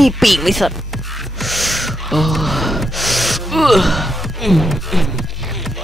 มีปีกไหมสัตว์โอ้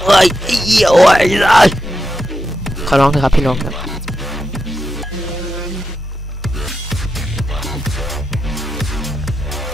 เอ้ยไอ้เหี้ยโอ้ยได้ขอร้องเถอะครับพี่น้องครับ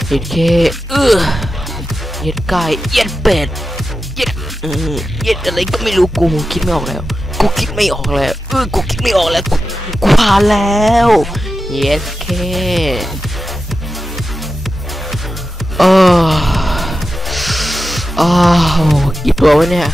เย็ดเคเออเย็ดไก่เย็ดเป็ดเย็ดเออเย็ดอะไรก็ไม่รู้กูคิดไม่ออกแล้ว กูคิดไม่ออกแล้วเออกูคิดไม่ออกแล้วกูกูผ่านแล้วเย็ดเค โอ้โอ้กี่ตัววะเนี่ย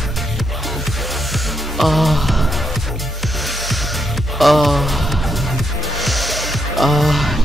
โอ้โอ้โอ้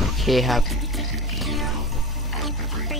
โอเคครับ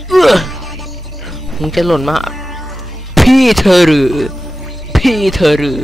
เอื้อมึงจะหล่นมา พี่เธอหรือ พี่เธอหรือ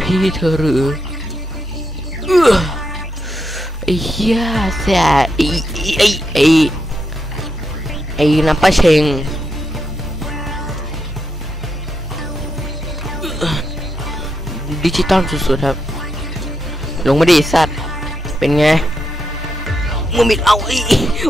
พี่เธอหรือเอื้อไอ้เหี้ยแสไอ้ไอ้ไอ้ ไอ้น้ำปลาเชงดิจิตอลสุดๆครับ ลงมาดิสัตว์ เป็นไงมึงมิดเอาอ้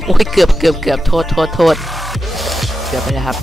โอ้ยเกือบเกือบเกือบโทษโทษโทษเกือบไปแล้วครับ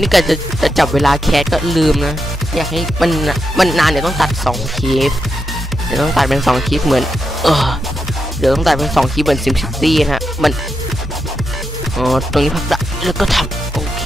นี่ก็จะจะจับเวลาแคสก็ลืมนะ อยากให้มันมันนานเดี๋ยวต้องตัดสองคลิป เดี๋ยวต้องตัดเป็นสองคลิปเหมือน เออ เดี๋ยวต้องตัดเป็นสองคลิปเหมือนซิมซิตี้นะฮะมันอ๋อตรงนี้พักละแล้วก็ทำโอเค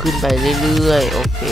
ขึ้นไปเรื่อยๆ โอเค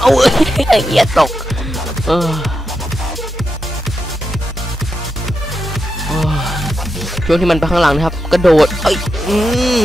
เอาเอ้ยไอ้เหี้ยตก เออช่วงที่มันไปข้างหลังนะครับ กระโดดเอ้ยอืม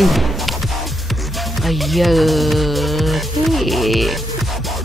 ไอ้เหี้ยเอ้ย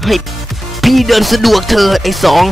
ให้พี่เดินสะดวกเธอไอ้สอง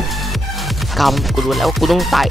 กำกูรู้แล้วว่ากูต้องไต่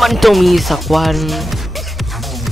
มันต้องมีสักวัน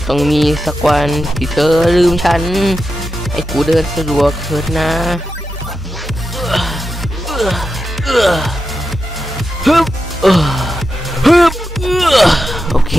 ต้องมีสักวันที่เธอลืมฉันไอ้กูเดินสะดวกเถิดนะฮึบฮึบโอเค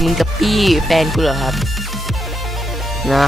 มึงจะปี้แฟนกูเหรอครับ นะ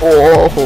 โอ้โห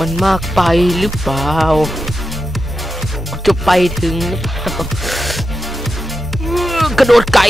มันมากไปหรือเปล่า จะไปถึงกระโดดไกล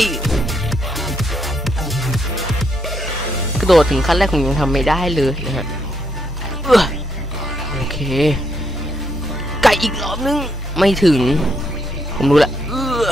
กระโดดถึงขั้นแรกผมยังทำไม่ได้เลยนะฮะเออโอเค ไก่อีกรอบนึง ไม่ถึง ผมรู้ละ เออ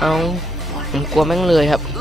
เอาผมกลัวแม่งเลยครับเ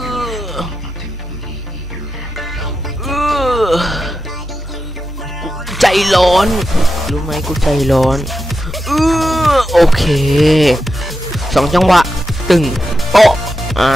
ใจร้อน รู้ไหมกูใจร้อนเออโอเคสองจังหวะ ตึงโป๊ะอ่า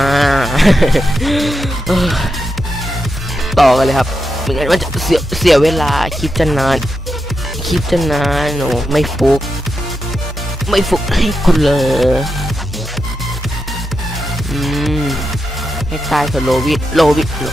เออต่อกันเลยครับเหมือนกันว่าจะเสียเสียเวลาคลิปจะนานคลิปจะนานโอ้ไม่ฟุก ไม่ฟุกให้คุณเลยอืมให้ตายเถอะโลวิดโลวิดโล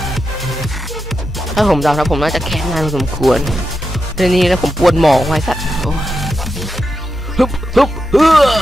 ถ้าผมเดาครับผมน่าจะแค่นานพอสมควร ทีนี้แล้วผมปวดหมองไว้สัตว์โอ้ยฮึบฮึบเออ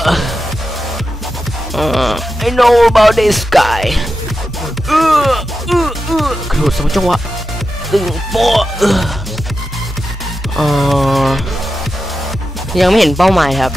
อ่า I know about this guy เออเออเออกระโดดสองจังหวะตึงโป๊ะเออเอ่อยังไม่เห็นเป้าหมายครับ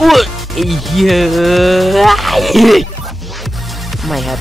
อุ้ยไอ้เหี้ยไม่ครับ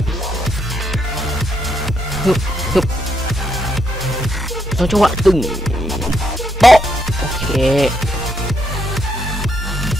ฮึบฮึบสองจังหวะตึงโปโอเค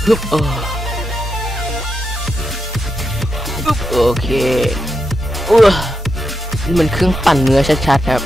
ฮึบเออฮึบโอเคเออนี่มันเครื่องปั่นเนื้อชัดๆครับ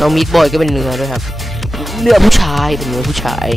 น้องมิดบอยก็เป็นเนื้อด้วยครับเนื้อผู้ชายเป็นเนื้อผู้ชาย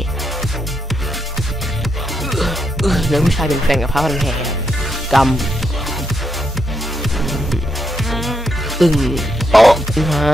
เนื้อผู้ชายเป็นแฟนกับพระพันแท้กำตึงโป๊ะมา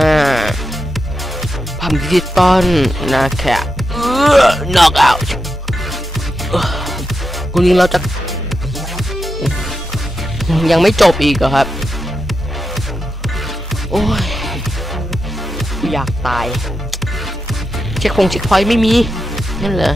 พัมดิจิตอลนะครับเออนอกเอาคนนี้เราจะ ยังไม่จบอีกเหรอครับ โอ้ยกูอยากตาย เช็คพงเช็คพอยไม่มี นั่นเหรอ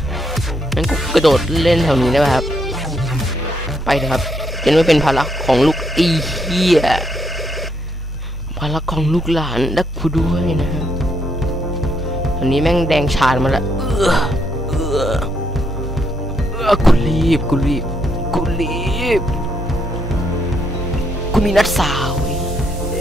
งั้นกูกระโดดเล่นแถวนี้ได้ไหมครับ ไปเถอะครับจะไม่เป็นภาระของลูกอีเฮียภาระของลูกหลานและกูด้วยนะครับ อันนี้แม่งแดงชาญมาละเออเออเออกูรีบกูรีบกูรีบกูมีนัดสาวเว้ย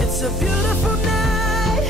It's a beautiful night.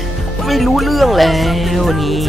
ไม่รู้เรื่องแล้วนี่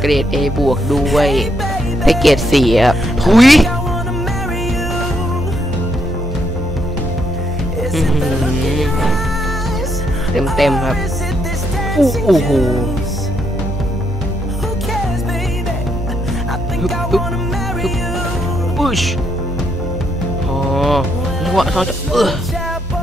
เกรด A บวกด้วยแต่เกรดเสียทุย I wanna marry you. Is it the look in your eyes? เต็มเต็มๆครับ Is it this อู้ dancing โอ้โห I think I wanna marry you. ปุชอ๋อนึกว่าเขาจะเออ Chapel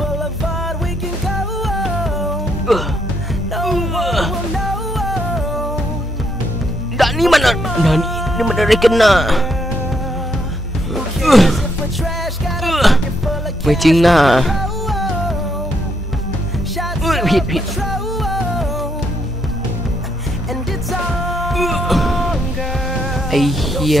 ไอ้เหี้ย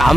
กำ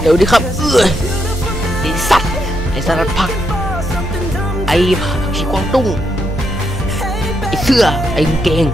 เดี๋ยวดิครับไอสัตว์ไอสลัดผัก ไอผีกวางตุ้งไอเสื้อ ไอกางเกง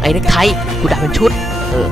ไอเน็กไทกูด่าเป็นชุด เออ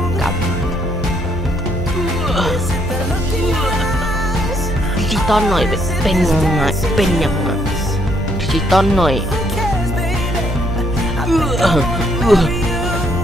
ตอลหน่อยเป็นยังไงเป็นยังไงดิจิตอลหน่อยเออเออ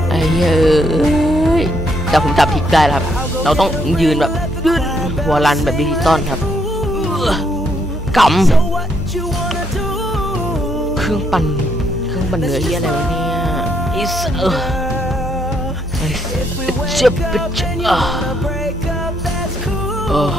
ไอ้เหี้ยเอ้ยแต่ผมจับทิกได้ครับ เราต้องยืนแบบยืนหัวรันแบบดิจิตอลครับเออกำเครื่องปั่นเครื่องปั่นเนื้อเหียอะไรวะเนี่ยอิสเออไอ้เจ็บปะจ๊ะอะ Break up, that's cool. เออ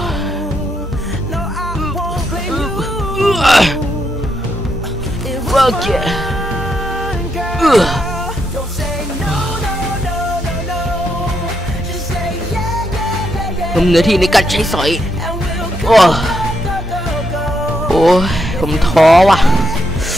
fuck yeah fun, girl. เออ Don't say no, no, no, no, no. Just say yeah, yeah, yeah, ผม yeah. เนื้อที่ในการใช้สอย And we'll โอ้ go, go, go. โอ้ยผมท้อว่ะ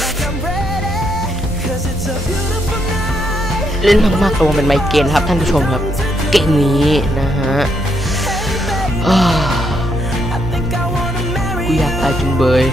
Like I'm ready. 'Cause it's a beautiful night. เล่นมากๆตัวเป็นไมเกรนครับท่านผู้ชมครับ เกมนี้นะฮะอ้า I think I wanna marry กูอยากตายจุงเบย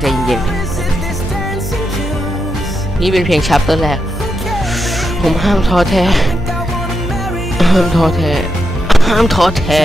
ใจเย็นๆนี่เป็นเพียงชัปเตอร์แรก ผมห้ามท้อแท้ ห้ามท้อแท้ ห้ามท้อแท้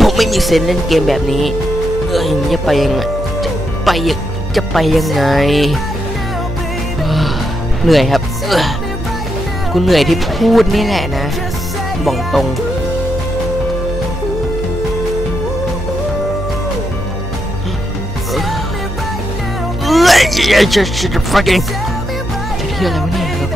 ผมไม่มีเซนเล่นเกมแบบนี้ เอ้ยจะไปยังไง จะไปยังจะไปยังไง เหนื่อยครับกูเหนื่อยที่พูดนี่แหละนะบอกตรง อ้ยจะจะจะ fucking เที่ยวอะไรวะเนี่ยครับ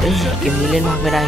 เอ้ยเกมนี้เล่นมากไม่ได้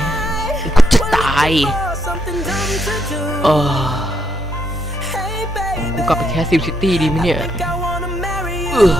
กูจะตายเออกูกลับไปแคสซิมซิตี้ดีไหมเนี่ย I wanna marry เออ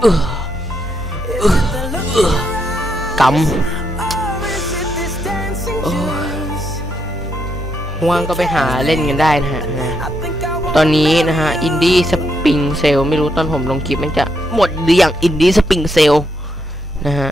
เออกำว่างก็ไปหาเล่นกันได้นะฮะนะตอนนี้นะฮะอินดี้ส ปริงเซลไม่รู้ตอนผมลงคลิปมันจะหมดหรืออยังอินดี้สปริงเซลนะฮะ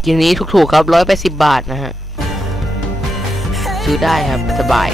เกมนี้ถูกๆครับร้อยแปดสิบบาทนะฮะ ซื้อได้ครับ สบาย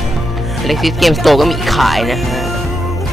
Alexis Game Store ก็มีขายนะฮะ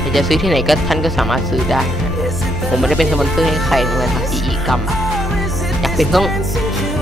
อยากจะซื้อที่ไหนก็ท่านก็สามารถซื้อได้นะผมไม่ได้เป็นสปอนเซอร์ให้ใครเลยครับอีกรรมอยากเป็นต้อง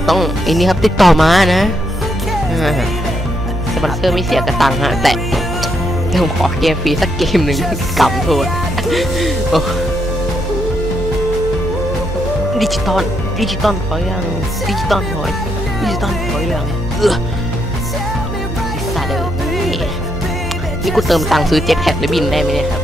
ต้องอ้นี่ครับติดต่อมานะสปอนเซอร์ไม่เสียกระตังฮะแต่ แต่ผมขอเกมฟรีสักเกมหนึ่งกำโทษดิจิตอลดิจิตอลพอยังดิจิตอลพอดิจิตอลพอยังเออ Tell me right ไอ้สัตว์เอ้ย baby. นี่กูเติมตังค์ซื้อเจ็ตแพ็คแล้บินได้ไหมเนี่ยครับ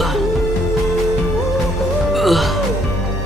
ออเอ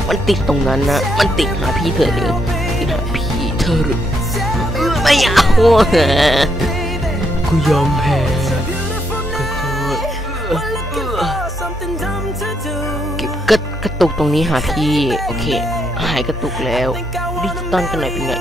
มันติดตรงนั้นนะ มันติดหาพี่เธอหรือติดหาพี่เธอหรือเออไม่เอากูยอมแพ้ กระตุกตรงนี้หาพี่โอเค หายกระตุกแล้วดิจิตอลกันหน่อยเป็นไง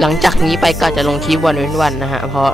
หลังจากนี้ไปก็จะลงคลิปวันเว้นวันนะฮะ เพราะ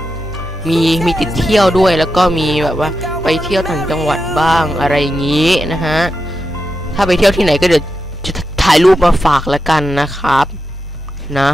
มีมีติดเที่ยวด้วยแล้วก็มีแบบว่าไปเที่ยวต่างจังหวัดบ้างอะไรอย่างนี้นะฮะ ถ้าไปเที่ยวที่ไหนก็เดี๋ยวจะถ่ายรูปมาฝากแล้วกันนะครับ นะ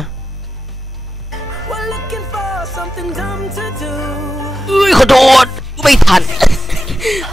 ยขอโทษไม่ทัน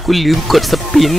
กูลืมกดสปิน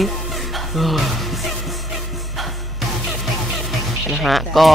นะฮะ ก็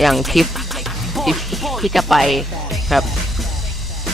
อย่างทริปที่จะไปครับ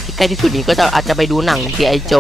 ที่ใกล้ที่สุดนี้ก็จะอาจจะไปดูหนังที่ไอโจ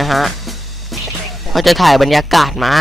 นะฮะก็จะถ่ายบรรยากาศมา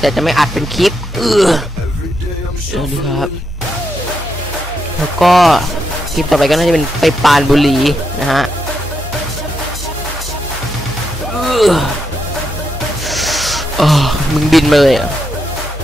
แต่จะไม่อัดเป็นคลิป เออสวัสดีครับ แล้วก็ ลิปต่อไปก็น่าจะเป็นไปปานบุรีนะฮะเออมึงบินมาเลยอะ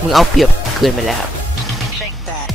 มึงเอาเปรียบเกินไปแล้วครับ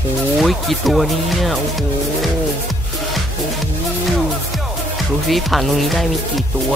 โอ้ยกี่ตัวเนี่ยโอ้โหโอ้โหดูสิผ่านตรงนี้ได้มีกี่ตัว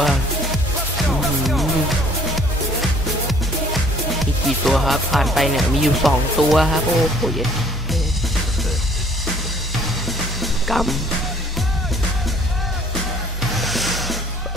มีกี่ตัวครับ ผ่านไปเนี่ยมีอยู่สองตัวครับ โอ้โหเย็ กำ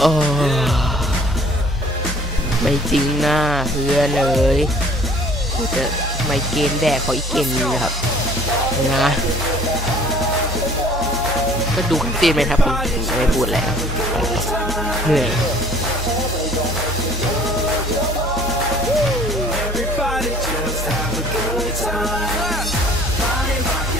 เออไม่จริงนะเพื่อนเลยกูจะไม่เกมแดกขออีกเกมนึงนะครับนะ ก็ดูขั้นตีนไหมครับผมไม่พูดแล้วเหนื่อย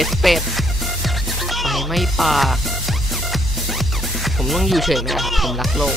ยสเป็ดไฟไม่ป่า ผมต้องอยู่เฉยไม่ได้ครับ ผมรักโลก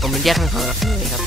ผมเป็นแยกทางทางรักเลยครับ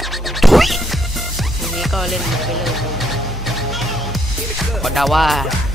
ทีนี้ก็เล่นไปเลยขอดาว่า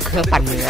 เครื่องปั่นเนื้อ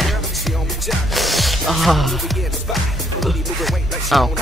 อ้าวอ้าวก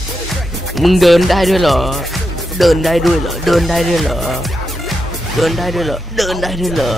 ำมึงเดินได้ด้วยเหรอ เดินได้ด้วยเหรอ เดินได้ด้วยเหรอ เดินได้ด้วยเหรอ เดินได้ด้วยเหรอ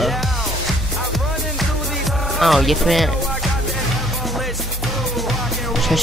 อ้าวเย็ดแม่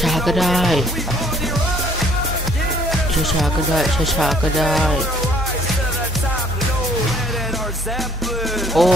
ช้าๆก็ได้ช้าๆก็ได้ช้าๆก็ได้ โอ้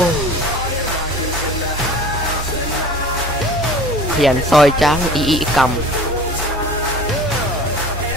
ขยันซอยจ้างอีอีกรรม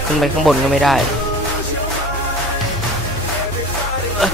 ขึ้นไปข้างบนก็ไม่ได้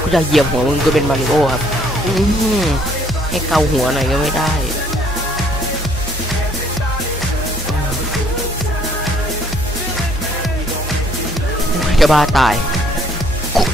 กูจะเหยียบหัวมึงก็เป็นมาริโอครับ อื ให้เกาหัวหน่อยก็ไม่ได้จะบ้าตาย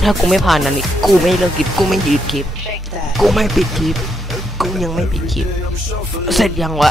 ถ้ากูไม่ผ่านนั้นอีกกูไม่เลิกคลิป กูไม่หยุดคลิป กูไม่ปิดคลิป กูยังไม่ปิดคลิป เสร็จยังวะ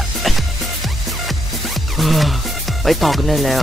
ไปต่อกันได้แล้ว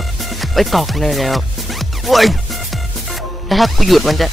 ไปต่อกันได้แล้วโว้ยแล้วถ้ากูหยุดมันจะ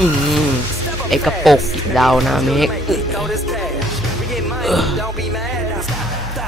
อืมไอกระปกดาวนาเมก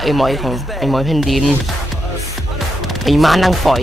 ไอหมอยของไอหมอยแผ่นดิน ไอม้านั่งฝอย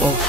โอเค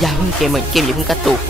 อย่าเพิ่งเกมเหมือนเกมอย่าเพิ่งกระตุก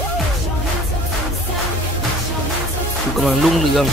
ำลังรุ่งเรือง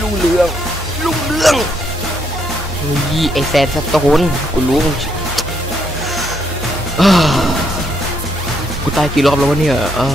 รุ่งเรือง รุ่งเรืองเฮ้ยไอแซนสโตนกูรู้มึงอ้ากูตายกี่รอบแล้ววะเนี่ยเออ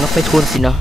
นับไปทวนสินะ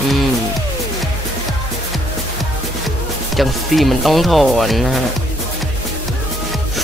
อืม จังซี่มันต้องถอนนะฮะ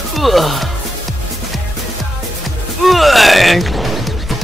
เอื้อ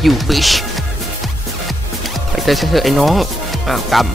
อยู่บิชไปเจอเถอะไอ้น้อง อ้าวกำ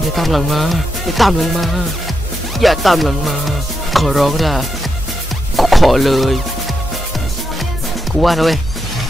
อย่าตามหลังมา อย่าตามหลังมา อย่าตามหลังมา ขอร้องล่ะกูขอเลย กูว่านะเว้ย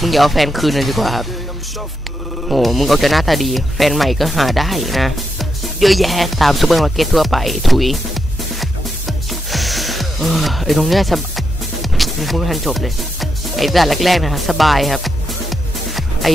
มึงอย่าเอาแฟนคืนเลยดีกว่าครับโอ้มึงเอาจะหน้าตาดี แฟนใหม่ก็หาได้นะ เยอะแยะตามซูเปอร์มาร์เก็ตทั่วไป ถุยเออไอตรงเนี้ยสบมันพูดไม่ทันจบเลย ไอ้ด่านแรกๆนะครับสบายครับ ไอ้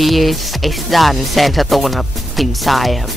ไอ้ด่านแซนสโตนครับหินทรายครับ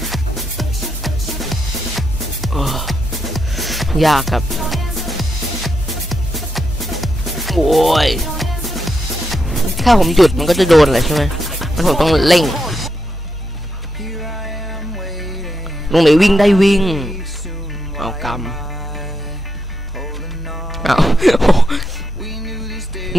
ยากครับ โอ้ย ถ้าผมหยุดมันก็จะโดนอะไรใช่ไหมมันผมต้องเร่งลงไหนวิ่งได้วิ่ง เอากำเอา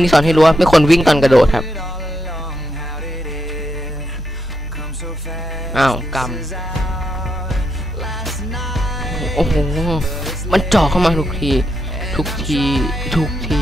นี่สอนให้รู้ว่าไม่ควรวิ่งตอนกระโดดครับ อ้าวกำโอ้โห มันเจ่อเข้ามาทุกที ทุกที ทุกที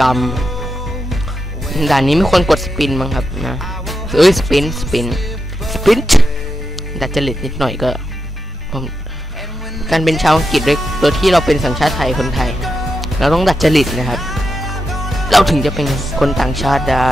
กำด่านนี้ไม่ควรกดสปินมั้งครับนะ เอ้ยสปิน สปิน สปินดัดจริตนิดหน่อยก็ผมการเป็นชาวอังกฤษด้วยตัวที่เราเป็นสัญชาติไทยคนไทย เราต้องดัดจริตนะครับ เราถึงจะเป็นคนต่างชาติได้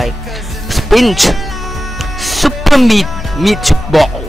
สปินช์ซุปเปอร์มีดมีดบอล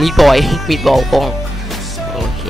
มีบอยมีบอลกงโอเค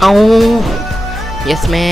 เอา yes แม่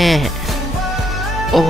โอ้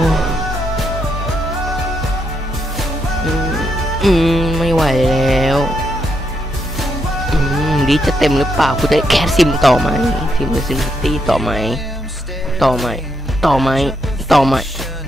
อืมอืมไม่ไหวแล้วอืมดีจะเต็มหรือเปล่าคุณได้แค่ซิมต่อไหมซิมหรือซิมซิตี้ต่อไหม ต่อไหมต่อไหมต่อไหม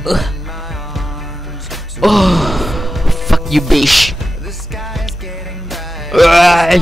เออโอ้ fuck you bitch เอ้ย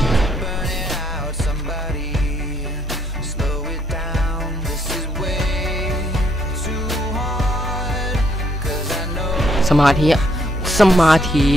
สมาธิอะสมาธิ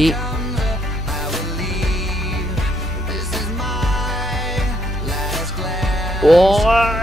โอ้ย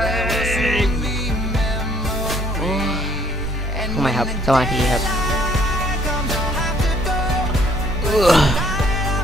ำไมครับ สมาธิครับเออ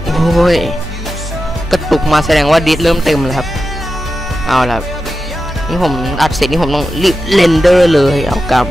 โอ้ยกระตุกมาแสดงว่าดิสเริ่มเต็มแล้วครับ เอาละนี่ผมอัดเสร็จนี่ผมต้องรีบเรนเดอร์เลยเอากำ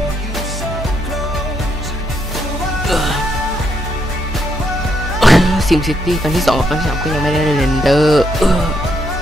ซิมซิตี้ตอนที่สองกับตอนที่สามก็ยังไม่ได้เรนเดอร์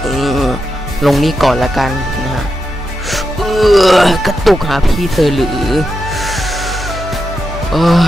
เออลงนี่ก่อนละกันนะฮะเออกระตุกหาพี่เธอหรือ เออ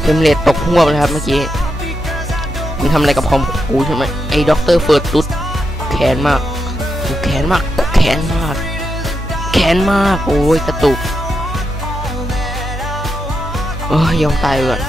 เฟมเรทตกหัวบเลยครับเมื่อกี้มึงทำอะไรกับคอมกูใช่ไหมไอ้ด็อกเตอร์เฟิร์สตุดแค้นมากกูแค้นมากกูแค้นมากแค้นมาก โอ้ยกระตุกโอ้ยยอมตายก่อน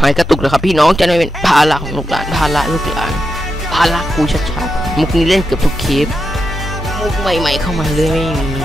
หายกระตุกเลยครับพี่น้องจะไม่เป็นภาระของลูกหลานภาระลูกหลานภาระกูชัดๆมุกนี้เล่นเกือบทุกคลิปมุกใหม่ ๆ เข้ามาเลยไม่มี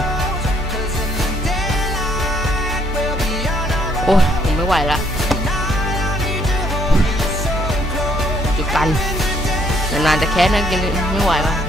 อ้ยผมไม่ไหวละจุดกัน นานๆจะแค้นนะกินไม่ไหวป่ะตายห่า